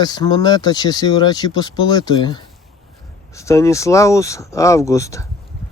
Ось монета часів Речі Посполитої. Станіслаус Август.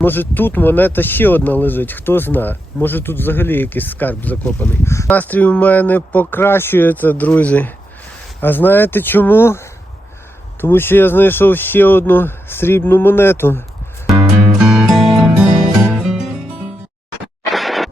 Може тут монета ще одна лежить, хто знає. Може тут взагалі якийсь скарб закопаний. Настрій у мене покращується, друзі. А знаєте чому? Тому що я знайшов ще одну срібну монету.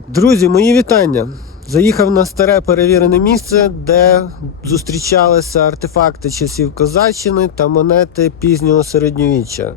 Друзі, мої вітання. Заїхав на старе перевірене місце, де зустрічалися артефакти часів Козаччини та монети пізнього середньовіччя.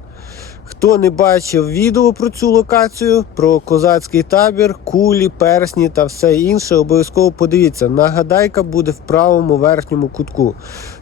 Хто не бачив відео про цю локацію, про козацький табір, кулі, персні та все інше, обов'язково подивіться. Нагадайка буде в правому верхньому кутку.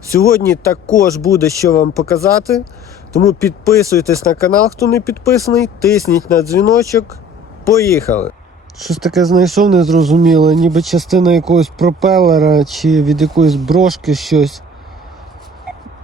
Сьогодні також буде що вам показати. Тому підписуйтесь на канал, хто не підписаний, тисніть на дзвіночок. Поїхали! Щось таке знайшов незрозуміло, ніби частина якогось пропелера чи від якоїсь брошки щось.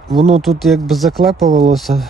Воно тут якби заклепувалося.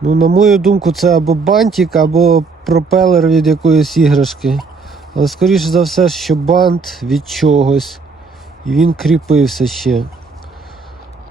Ну, на мою думку, це або бантик, або пропелер від якоїсь іграшки. Але скоріше за все, що бант від чогось. І він кріпився ще.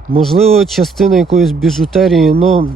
Можливо, частина якоїсь біжутерії, ну.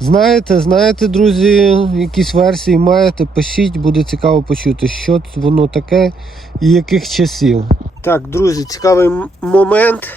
Знаєте, знаєте, друзі, якісь версії маєте, пишіть, буде цікаво почути, що воно таке і яких часів. Так, друзі, цікавий момент.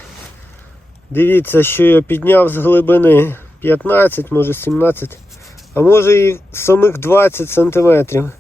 Дивіться, що я підняв з глибини 15, може 17, а може і самих 20 сантиметрів.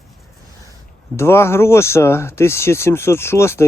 Два гроша 1706.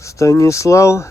Станіслав.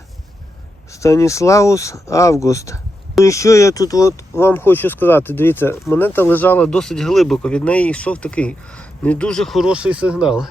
Станіслаус Август. Ну і що я тут от вам хочу сказати, дивіться, монета лежала досить глибоко, від неї йшов такий не дуже хороший сигнал.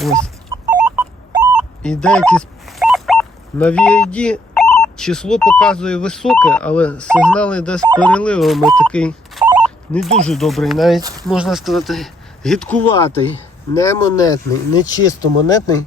Ось. Іде якийсь на VID число показує високе, але сигнал йде з переливами такий не дуже добрий, навіть можна сказати гидкуватий, не монетний, не чисто монетний,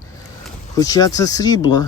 хоча це срібло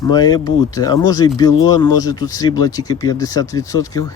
має бути. А може і білон, може тут срібла тільки 50%.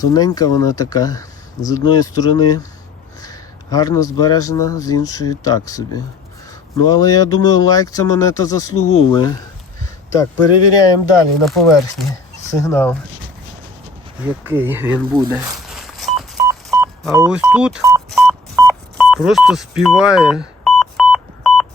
Тоненька вона така. З одної сторони гарно збережена, з іншої так собі. Ну, але я думаю, лайк ця монета заслуговує. Так, перевіряємо далі на поверхні сигнал. Який він буде. А ось тут просто співає.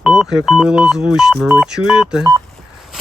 Ох, як милозвучно, ви чуєте?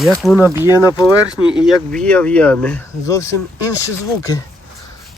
Як вона б'є на поверхні і як б'є в ямі. Зовсім інші звуки.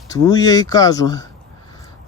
Тому я і кажу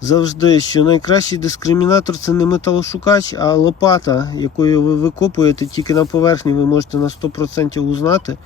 завжди, що найкращий дискримінатор це не металошукач, а лопата, якою ви викопуєте тільки на поверхні, ви можете на 100% узнати,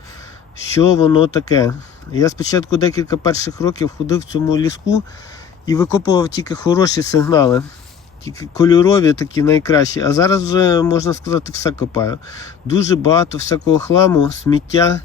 що воно таке. Я спочатку декілька перших років ходив в цьому ліску і викопував тільки хороші сигнали. Тільки кольорові такі найкращі. А зараз вже, можна сказати, все копаю. Дуже багато всякого хламу, сміття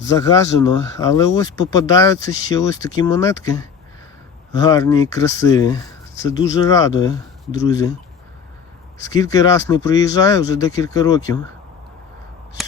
загажено. Але ось попадаються ще ось такі монетки гарні і красиві. Це дуже радує, друзі. Скільки раз не приїжджаю, вже декілька років.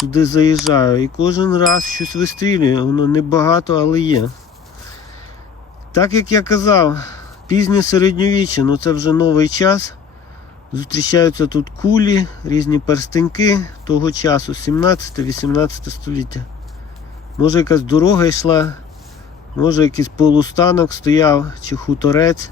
Сюди заїжджаю. І кожен раз щось вистрілює. Воно небагато, але є. Так як я казав, пізнє середньовіччя, ну це вже новий час. Зустрічаються тут кулі, різні перстеньки того часу, 17-18 століття. Може якась дорога йшла, може якийсь полустанок стояв чи хуторець.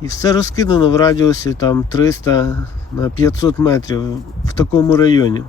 І все розкидано в радіусі там 300 на 500 метрів в такому районі.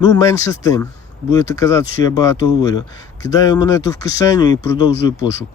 Ну, менше з тим. Будете казати, що я багато говорю. Кидаю монету в кишеню і продовжую пошук.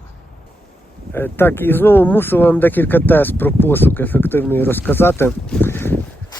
Е, Так, і знову мушу вам декілька тез про пошук ефективний розказати.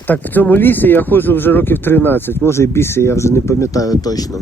Так, в цьому лісі я ходжу вже років 13, може і більше, я вже не пам'ятаю точно.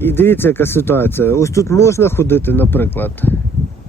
І дивіться, яка ситуація. Ось тут можна ходити, наприклад.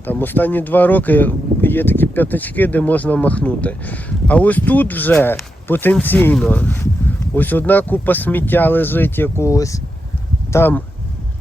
Там останні два роки є такі п'ятачки, де можна махнути. А ось тут вже потенційно ось одна купа сміття лежить якогось. Там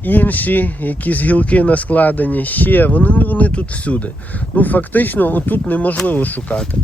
інші якісь гілки наскладені, ще, вони, вони тут всюди. Ну, фактично, отут неможливо шукати.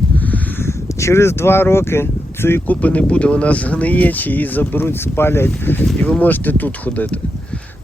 Через два роки цієї купи не буде, вона згниє, чи її заберуть, спалять, і ви можете тут ходити.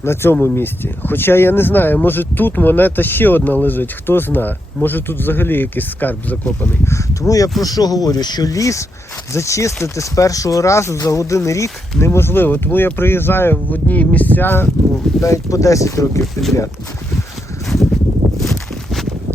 На цьому місці. Хоча я не знаю, може тут монета ще одна лежить, хто зна. Може тут взагалі якийсь скарб закопаний. Тому я про що говорю, що ліс зачистити з першого разу за один рік неможливо. Тому я приїжджаю в одні місця ну, навіть по 10 років підряд.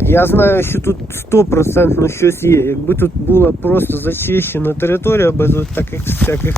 Я знаю, що тут стопроцентно щось є. Якби тут була просто зачищена територія без таких всяких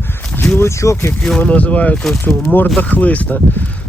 білочок, як його називають оцю мордахлиста,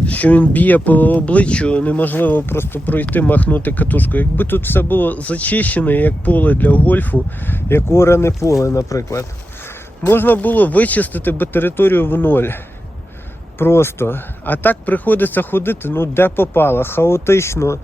що він б'є по обличчю, неможливо просто пройти, махнути катушку. Якби тут все було зачищене, як поле для гольфу, як оране поле, наприклад, можна було вичистити би територію в ноль. Просто. А так приходиться ходити, ну де попало, хаотично.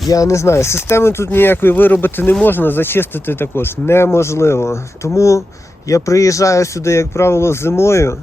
Я не знаю, системи тут ніякої виробити не можна, зачистити також неможливо. Тому я приїжджаю сюди, як правило, зимою,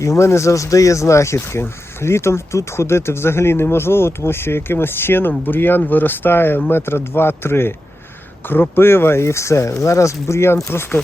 і в мене завжди є знахідки. Літом тут ходити взагалі неможливо, тому що якимось чином бур'ян виростає метра два-три. Кропива і все. Зараз бур'ян просто,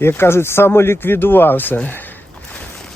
як кажуть, самоліквідувався.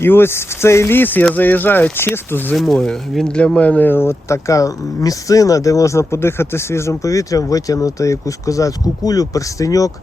І ось в цей ліс я заїжджаю чисто зимою. Він для мене от така місцина, де можна подихати свіжим повітрям, витягнути якусь козацьку кулю, перстеньок,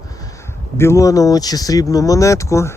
білонову чи срібну монетку.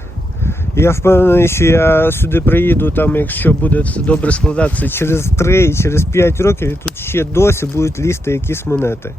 Я впевнений, що я сюди приїду, там, якщо буде все добре складатися через 3 і через 5 років, і тут ще досі будуть лізти якісь монети.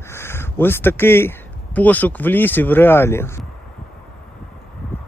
Ось такий пошук в лісі в реалі.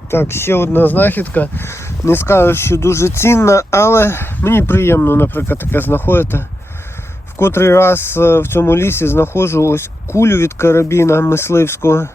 Так, ще одна знахідка. Не скажу, що дуже цінна, але мені приємно, наприклад, таке знаходити. В котрий раз е, в цьому лісі знаходжу ось кулю від карабіна мисливського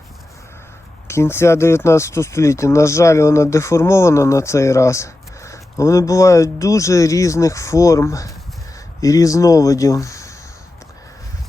кінця 19 століття. На жаль, вона деформована на цей раз. Вони бувають дуже різних форм і різновидів.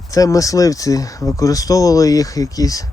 Це мисливці використовували їх якісь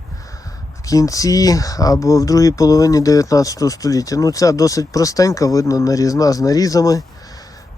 кінці або в другій половині 19 століття. Ну, ця досить простенька, видно нарізна з нарізами,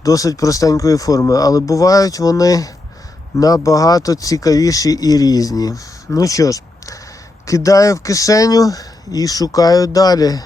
досить простенької форми, але бувають вони набагато цікавіші і різні. Ну що ж, кидаю в кишеню і шукаю далі.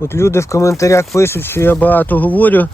От люди в коментарях пишуть, що я багато говорю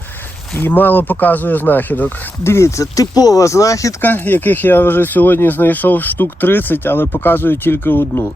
і мало показую знахідок. Дивіться, типова знахідка, яких я вже сьогодні знайшов штук 30, але показую тільки одну.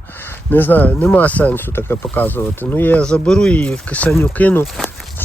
Не знаю, нема сенсу таке показувати. Ну я заберу її в кишеню кину,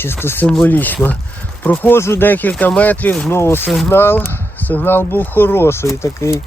чисто символічно. Проходжу декілька метрів, знову сигнал. Сигнал був хороший, такий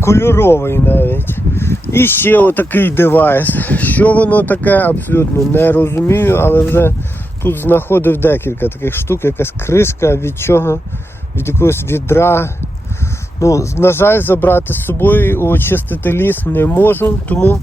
кольоровий навіть. І ще отакий девайс. Що воно таке, абсолютно не розумію, але вже тут знаходив декілька таких штук, якась кришка від чого, від якогось відра. Ну, на жаль, забрати з собою очистити ліс не можу, тому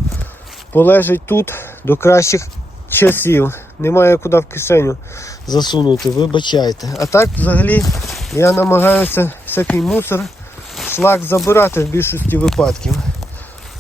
полежить тут до кращих часів. Немає куди в кишеню засунути, вибачайте. А так взагалі я намагаюся всякий мусор, шлак забирати в більшості випадків.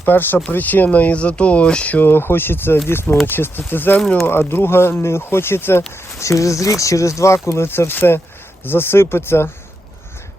Перша причина із-за того, що хочеться дійсно очистити землю, а друга не хочеться через рік, через два, коли це все засипеться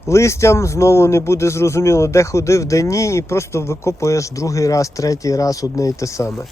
листям, знову не буде зрозуміло, де ходив, де ні, і просто викопуєш другий раз, третій раз одне і те саме.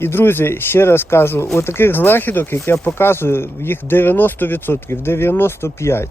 І друзі, ще раз кажу, от таких знахідок, як я показую, їх 90%, 95%.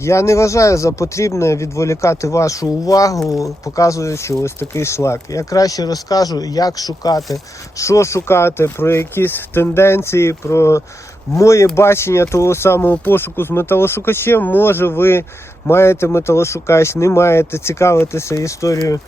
Я не вважаю за потрібне відволікати вашу увагу, показуючи ось такий шлак. Я краще розкажу, як шукати, що шукати, про якісь тенденції, про моє бачення того самого пошуку з металошукачем. Може, ви маєте металошукач, не маєте, цікавитися історією.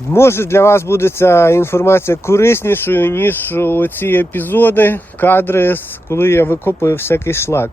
Може для вас буде ця інформація кориснішою, ніж оці епізоди, кадри, коли я викопую всякий шлак.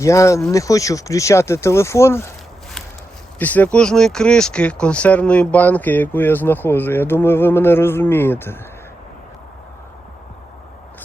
Я не хочу включати телефон після кожної кришки консервної банки, яку я знаходжу. Я думаю, ви мене розумієте.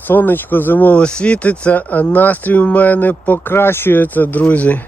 Сонечко зимове світиться, а настрій у мене покращується, друзі.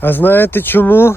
А знаєте чому?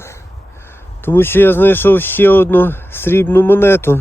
Тому що я знайшов ще одну срібну монету.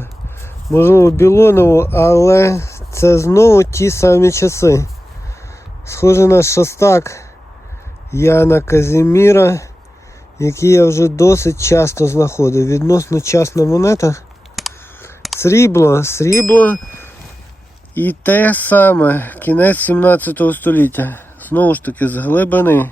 Можливо, білонову, але це знову ті самі часи. Схоже на шостак. Яна Казіміра, які я вже досить часто знаходив. Відносно часна монета. Срібло, срібло і те саме, кінець 17 століття. Знову ж таки, з глибини.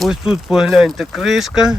Ось тут погляньте кришка.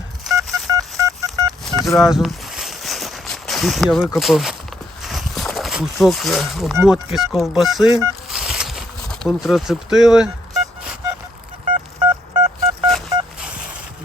Зразу. Тут я викопав кусок обмотки з ковбаси, контрацептиви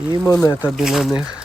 і монета біля них.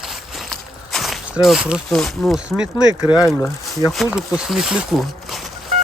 Треба просто, ну, смітник реально. Я ходжу по смітнику.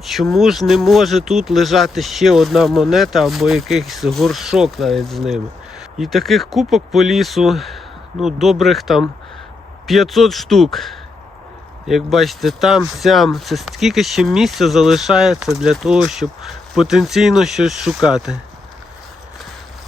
Чому ж не може тут лежати ще одна монета або якийсь горшок навіть з ними? І таких купок по лісу, ну, добрих там 500 штук. Як бачите, там, сям, це скільки ще місця залишається для того, щоб потенційно щось шукати.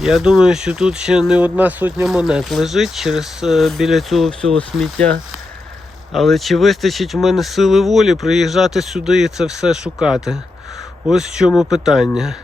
Я думаю, що тут ще не одна сотня монет лежить через е, біля цього всього сміття. Але чи вистачить в мене сили волі приїжджати сюди і це все шукати? Ось в чому питання.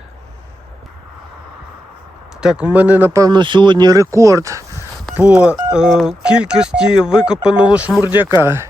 Так, в мене напевно сьогодні рекорд по е, кількості викопаного шмурдяка.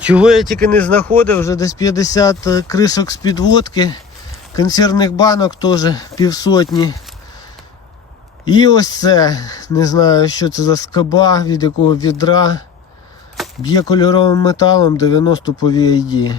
Чого я тільки не знаходив, вже десь 50 кришок з підводки, консервних банок теж півсотні. І ось це, не знаю, що це за скоба, від якого відра. Б'є кольоровим металом 90 по VID.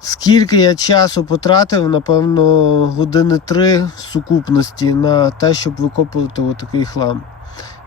Скільки я часу потратив, напевно, години три в сукупності на те, щоб викопувати отакий хлам.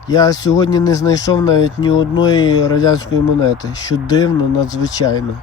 Я сьогодні не знайшов навіть ні одної радянської монети, що дивно, надзвичайно.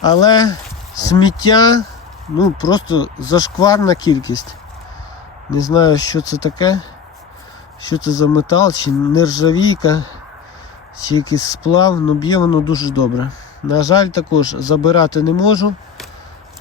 Але сміття ну, просто зашкварна кількість. Не знаю, що це таке, що це за метал, чи нержавійка, чи якийсь сплав, але б'є воно дуже добре. На жаль, також забирати не можу.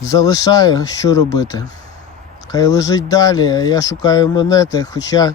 Залишаю, що робити. Хай лежить далі, а я шукаю монети, хоча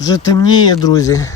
вже темніє, друзі.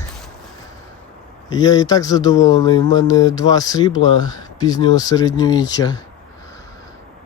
Я і так задоволений. У мене два срібла пізнього середньовіччя.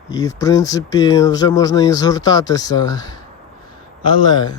І в принципі вже можна і згортатися. Але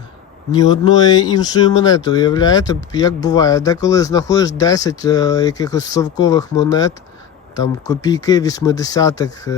ні одної іншої монети, уявляєте, як буває, деколи знаходиш 10 е, якихось совкових монет, там копійки 80-х, е,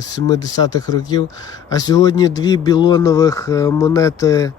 70-х років, а сьогодні дві білонових е, монети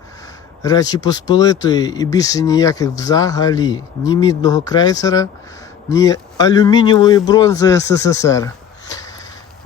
Речі Посполитої і більше ніяких взагалі. Ні мідного крейсера, ні алюмінієвої бронзи СССР.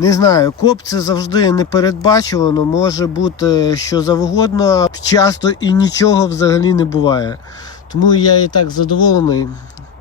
Не знаю, коп це завжди непередбачувано, може бути що завгодно, часто і нічого взагалі не буває. Тому я і так задоволений.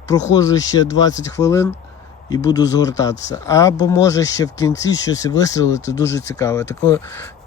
Проходжу ще 20 хвилин і буду згортатися. Або може ще в кінці щось вистрілити дуже цікаве. Тако,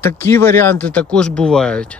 такі варіанти також бувають.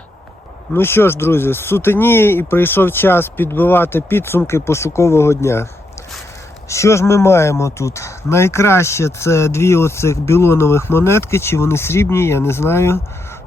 Ну що ж, друзі, сутеніє і прийшов час підбивати підсумки пошукового дня. Що ж ми маємо тут? Найкраще це дві оцих білонових монетки, чи вони срібні, я не знаю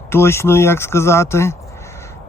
точно як сказати.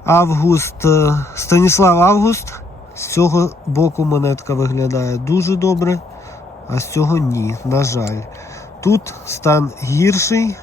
Август, е, Станіслав Август. З цього боку монетка виглядає дуже добре, а з цього ні, на жаль. Тут стан гірший.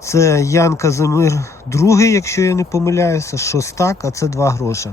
Це Ян Казимир II, якщо я не помиляюся, шостак, а це 2 гроша.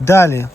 Далі,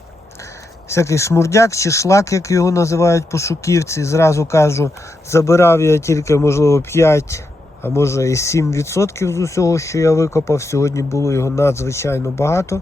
всякий шмурдяк чи шлак, як його називають пошуківці. Зразу кажу, забирав я тільки, можливо, 5, а може і 7% з усього, що я викопав. Сьогодні було його надзвичайно багато,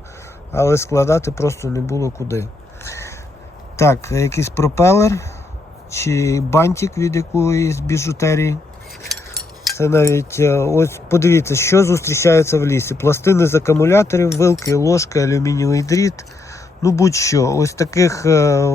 але складати просто не було куди. Так, якийсь пропелер чи бантик від якоїсь біжутерії. Це навіть е, ось подивіться, що зустрічається в лісі. Пластини з акумуляторів, вилки, ложки, алюмінієвий дріт. Ну будь-що. Ось таких е,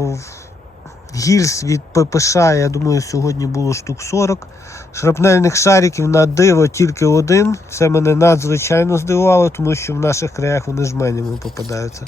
гільз від ППШ, я думаю, сьогодні було штук 40. Шрапнельних шариків на диво тільки один. Це мене надзвичайно здивувало, тому що в наших краях вони жменями попадаються.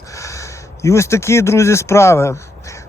І ось такі, друзі, справи.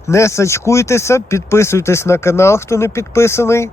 Не сачкуйтеся, підписуйтесь на канал, хто не підписаний.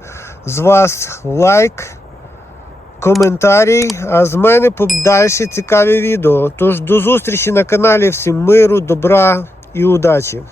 З вас лайк коментарій, а з мене подальші цікаві відео. Тож до зустрічі на каналі. Всім миру, добра і удачі!